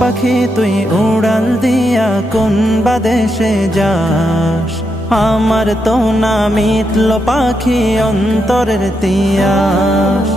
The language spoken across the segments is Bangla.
পাখি তুই উড়াল দিয়া কোন বাদেশে যাস? আমার তো না মিটল পাখি অন্তরের তিয়াস।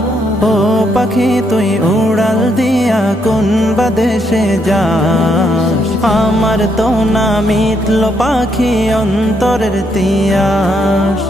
ও পাখি তুই উড়াল দিয়া কোন বাদেশে যাস? আমার তো না মিটল পাখি অন্তরের তিয়াস।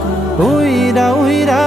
উইরা উইরা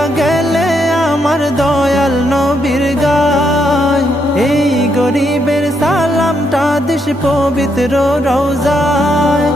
গরিবের সালামটা দিস পবিত্র রোজায়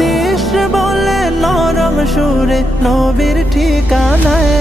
দিস বলে নরম সুরে নবীর ঠিকানায়।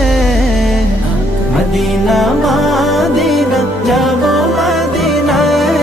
মদিনা, মাদিনা, যাব মদিনায়।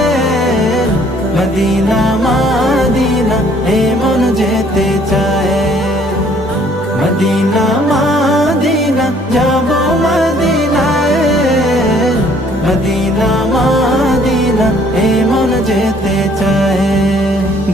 মদিনা, মাদিনা এমন যেতে চায়। মদিনা, মাদিনা, যাব মদিনায়। মদিনা যেতে চায়।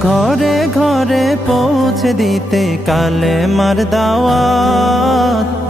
ঘরে ঘরে পৌঁছে দিতে কালে মার দাওয়া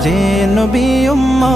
যে নবী উম্মত